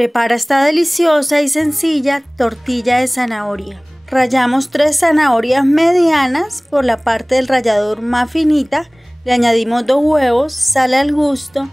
Prepara esta deliciosa y sencilla tortilla de zanahoria. Rayamos tres zanahorias medianas por la parte del rallador más finita. Le añadimos dos huevos, sal al gusto,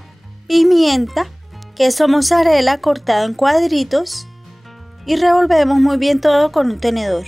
pimienta, queso mozzarella cortado en cuadritos y revolvemos muy bien todo con un tenedor.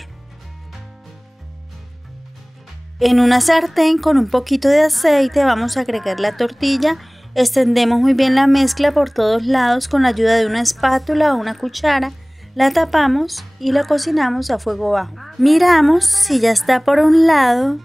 En una sartén con un poquito de aceite vamos a agregar la tortilla Extendemos muy bien la mezcla por todos lados con la ayuda de una espátula o una cuchara. La tapamos y la cocinamos a fuego bajo. Miramos si ya está por un lado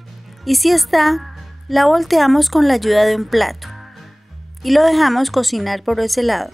y si está, la volteamos con la ayuda de un plato y lo dejamos cocinar por ese lado.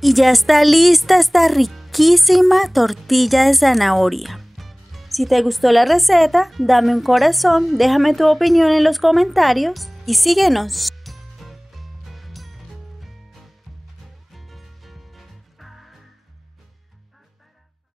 Y ya está lista esta riquísima tortilla de zanahoria. Si te gustó la receta, dame un corazón, déjame tu opinión en los comentarios y síguenos.